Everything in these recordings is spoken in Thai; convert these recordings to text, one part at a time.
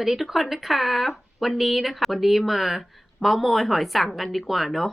วัสดีทุกคนนะคะ วันนี้นะคะ วันนี้มาเมาส์มอยหอยสั่งกันดีกว่าเนาะ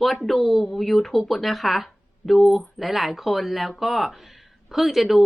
บดดู YouTube บดนะคะ ดูหลายๆ คนแล้วก็เพิ่งจะดู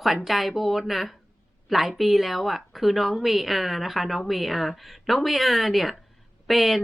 ขวัญใจโบสนะ หลายปีแล้วอะ่ะ คือน้องเมอานะคะ น้องเมอาน้องเมอาเนี่ย เป็น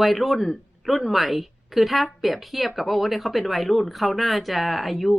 วัยรุ่นรุ่นใหม่ คือถ้าเปรียบเทียบกับโบสเนี่ยเขาเป็นวัยรุ่นเขาน่าจะอายุ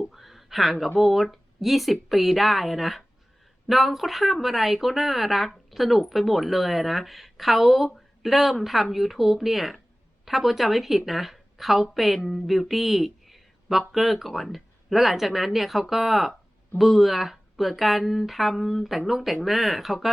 ห่างกับโบสยี่สิบปีได้นะ น้องเขาทำอะไรก็น่ารักสนุกไปหมดเลยนะเขาเริ่มทำ YouTube เนี่ย ถ้าโบจำไม่ผิดนะ เขาเป็นบิวตี้บล็อกเกอร์ก่อน แล้วหลังจากนั้นเนี่ยเขาก็เบื่อเบื่อการทำแต่งน่งแต่งหน้า เขาก็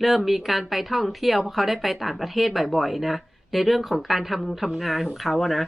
เริ่มมีการไปท่องเที่ยวเพราะเขาได้ไปต่างประเทศบ่อยๆนะ ในเรื่องของการทำทำงานของเขาอะนะ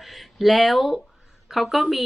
แล้วเขาก็มี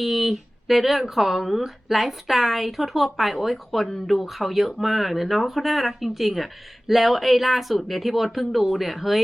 ในเรื่องของไลฟ์สไตล์ทั่ว ๆ ไปโอ้ยคนดูเขาเยอะมากเนี่ยน้องเขาน่ารักจริง ๆอะแล้วไอ้ล่าสุดเนี่ยที่โบสเพิ่งดูเนี่ยเฮ้ย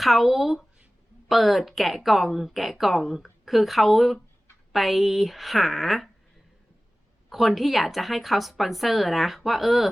เขาเปิดแกะกล่อง แกะกล่อง คือเขาไปหาคนที่อยากจะให้เขาสปอนเซอร์นะ ว่าเออ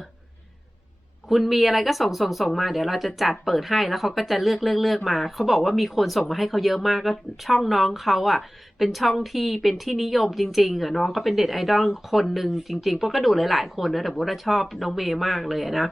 คุณมีอะไรก็ส่งส่งส่งมาเดี๋ยวเราจะจัดเปิดให้แล้วเขาก็จะเลือกเลือกเลือกมา เขาบอกว่ามีคนส่งมาให้เขาเยอะมากก็ช่องน้องเขาอะ เป็นช่องที่เป็นที่นิยมจริง ๆ อะ น้องก็เป็นเด็ดไอดอลคนหนึ่งจริงๆพวกก็ดูหลายๆคนนะแต่ว่าชอบน้องเมย์มากเลยอะนะ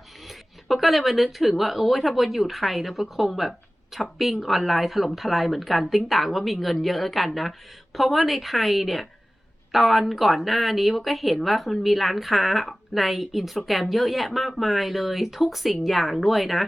พวกก็เลยมานึกถึงว่าโอ้ยถ้าบนอยู่ไทยนะพวกคงแบบช้อปปิ้งออนไลน์ถล่มทลายเหมือนกัน ติ้งต่างว่ามีเงินเยอะแล้วกันนะ เพราะว่าในไทยเนี่ย ตอนก่อนหน้านี้มันก็เห็นว่ามันมีร้านค้าในอินสตาแกรมเยอะแยะมากมายเลยทุกสิ่งอย่างด้วยนะ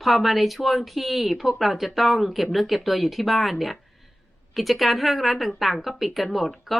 พอมาในช่วงที่พวกเราจะต้องเก็บเนื้อเก็บตัวอยู่ที่บ้านเนี่ย กิจการห้างร้านต่างๆ ก็ปิดกันหมดก็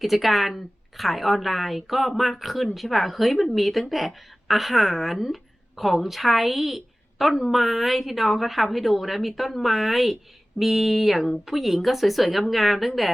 กิจการขายออนไลน์ก็มากขึ้นใช่ป่ะเฮ้ยมันมีตั้งแต่อาหารของใช้ต้นไม้ที่น้องเขาทำให้ดูนะ มีต้นไม้ มีอย่างผู้หญิงก็สวยๆ งามๆตั้งแต่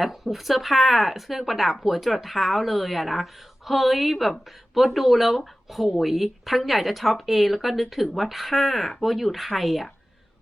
เสื้อผ้าเครื่องประดับหัวจรดเท้าเลยอะนะเฮ้ยแบบโบดูแล้วโหย ทั้งอยากจะช็อปเองแล้วก็นึกถึงว่าถ้าโบอยู่ไทยอะ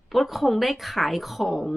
โบคงได้ขายของ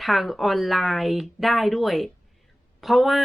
ทางออนไลน์ได้ด้วย เพราะว่า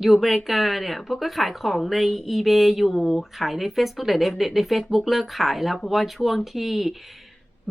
อยู่อเมริกาเนี่ยพวกก็ขายของใน eBay อยู่ขายใน Facebook แต่ในในใน Facebook เลิกขายแล้วเพราะว่าช่วงที่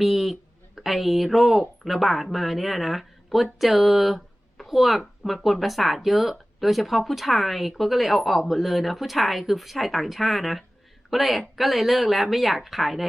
มี ไอ้โรคระบาดมาเนี่ยนะพวกเจอพวกมากวนประสาทเยอะ โดยเฉพาะผู้ชายพวกก็เลยเอาออกหมดเลยนะ ผู้ชายคือผู้ชายต่างชาตินะ ก็เลยก็เลยเลิกแล้วไม่อยากขายใน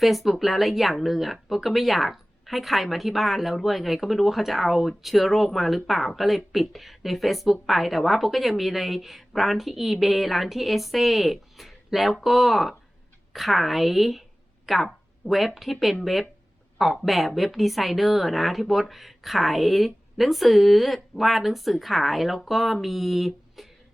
Facebook แล้วและอีกอย่างหนึ่งอะพวกก็ไม่อยากให้ใครมาที่บ้านแล้วด้วยไง ก็ไม่รู้ว่าเขาจะเอาเชื้อโรคมาหรือเปล่าก็เลยปิดใน Facebook ไป แต่ว่าพวกก็ยังมีในร้านที่ eBay ร้านที่ e s s e แล้วก็ขายกับเว็บที่เป็นเว็บ ออกแบบเว็บดีไซเนอร์นะที่โบทขายหนังสือวาดหนังสือขายแล้วก็มี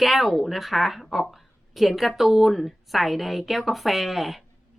แก้วนะคะ ออกเขียนการ์ตูนใส่ในแก้วกาแฟ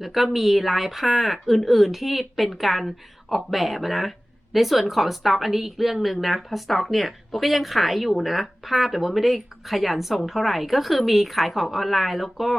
แล้วก็มีลายผ้าอื่นๆที่เป็นการออกแบบนะ ในส่วนของสต็อก อันนี้อีกเรื่องหนึ่งนะพราสต็อกเนี่ยโบก็ยังขายอยู่นะ ภาพแต่ว่าไม่ได้ขยันส่งเท่าไหร่ ก็คือมีขายของออนไลน์ แล้วก็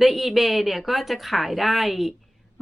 ใน eBay เนี่ยก็จะขายได้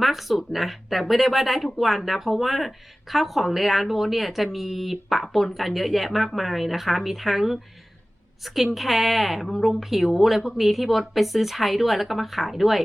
มากสุดนะ แต่ไม่ได้ว่าได้ทุกวันนะ เพราะว่าข้าวของในร้านโบเนี่ยจะมีปะปนกันเยอะแยะมากมายนะคะ มีทั้งสกินแคร์บำรุงผิวอะไรพวกนี้ที่โบไปซื้อใช้ด้วยแล้วก็มาขายด้วย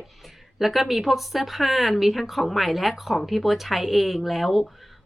แล้วก็มีพวกเสื้อผ้ามีทั้งของใหม่และของที่โบใช้เองแล้ว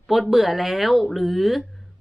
โบเบื่อแล้ว หรือ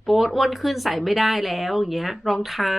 โบอ้วนขึ้นใส่ไม่ได้แล้วอย่างเงี้ย รองเท้า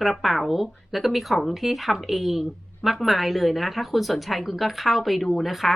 กระเป๋า แล้วก็มีของที่ทำเองมากมายเลยนะ ถ้าคุณสนใจคุณก็เข้าไปดูนะคะ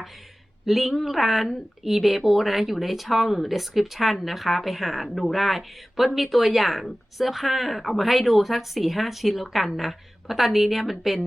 ลิงก์ร้าน eBay โบนะ อยู่ในช่อง description นะคะ ไปหาดูได้บนมีตัวอย่างเสื้อผ้าเอามาให้ดูสัก 4-5หชิ้นแล้วกันนะ เพราะตอนนี้เนี่ยมันเป็น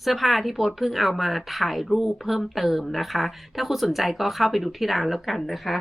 เสื้อผ้าที่โพสเพิ่งเอามาถ่ายรูปเพิ่มเติมนะคะ ถ้าคุณสนใจก็เข้าไปดูที่ร้านแล้วกันนะคะ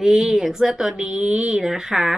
นี่อย่างเสื้อตัวนี้นะคะ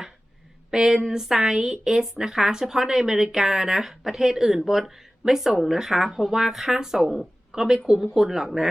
เป็นไซส์ S นะคะ เฉพาะในอเมริกานะ ประเทศอื่นบดไม่ส่งนะคะ เพราะว่าค่าส่ง ก็ไม่คุ้มคุณหรอกนะ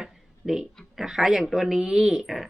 นี่นะคะอย่างตัวนี้อะ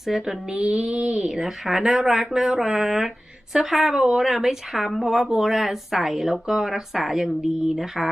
เสื้อตัวนี้นะคะน่ารักน่ารัก เสื้อผ้าโบนะไม่ช้ำเพราะว่าโบนะใส่แล้วก็รักษาอย่างดีนะคะ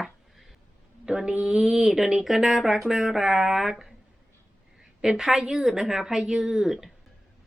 ตัวนี้ตัวนี้ก็น่ารักน่ารัก เป็นผ้ายืดนะคะ ผ้ายืด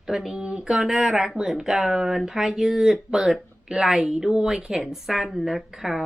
ตัวนี้ก็น่ารักเหมือนกันผ้ายืดเปิดไหล่ด้วยแขนสั้นนะคะ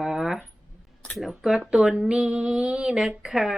แล้วก็ตัวนี้นะคะ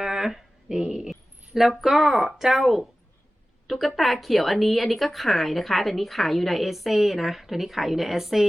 นี่ แล้วก็เจ้าตุ๊กตาเขียวอันนี้ อันนี้ก็ขายนะคะ แต่นี้ขายอยู่ในเอเซ่นะตัวนี้ขายอยู่ในเอเซ่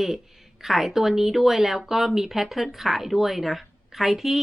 ขายตัวนี้ด้วยแล้วก็มีแพทเทิร์นขายด้วยนะ ใครที่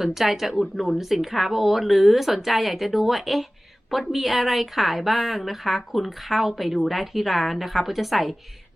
สนใจจะอุดหนุนสินค้าป้าโอ๊ตหรือสนใจอยากจะดูว่า เอ๊ะ ปดมีอะไรขายบ้างนะคะ คุณเข้าไปดูได้ที่ร้านนะคะปดจะใส่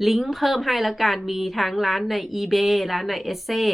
ลิงก์เพิ่มให้แล้วกันมีทั้งร้านใน eBay ร้านในเอเซ่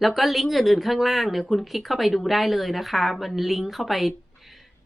แล้วก็ลิงก์อื่นๆข้างล่างเนี่ยคุณคลิกเข้าไปดูได้เลยนะคะ มันลิงก์เข้าไป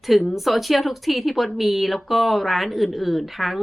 ถึงโซเชียลทุกที่ที่พดมีแล้วก็ร้านอื่นๆ ทั้ง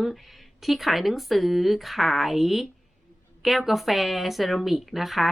ที่ขายหนังสือขายแก้วกาแฟเซรามิกนะคะ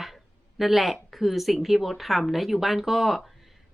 นั่นแหละคือสิ่งที่โบททำนะ อยู่บ้านก็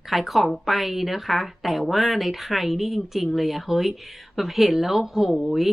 ขายของไปนะคะ แต่ว่าในไทยนี่จริง ๆ เลยอะเฮ้ยแบบเห็นแล้วโหย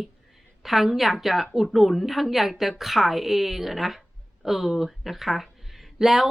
ทั้งอยากจะอุดหนุน ทั้งอยากจะขายเองอะนะเออนะคะ แล้ว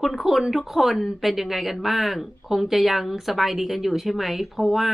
คุณคุณทุกคนเป็นยังไงกันบ้าง คงจะยังสบายดีกันอยู่ใช่ไหม เพราะว่า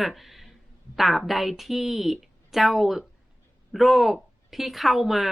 ตราบใดที่เจ้าโรคที่เข้ามา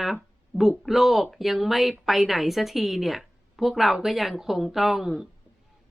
บุกโลกยังไม่ไปไหนสักทีเนี่ย พวกเราก็ยังคงต้อง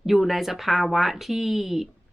อยู่ในสภาวะที่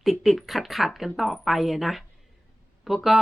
ติดติดขัดขัดกันต่อไปอะนะพวกก็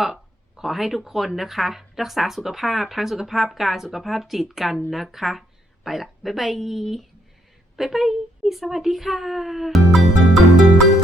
ขอให้ทุกคนนะคะ รักษาสุขภาพทั้งสุขภาพกายสุขภาพจิตกันนะคะ ไปละบ๊ายบายบ๊ายบายสวัสดีค่ะ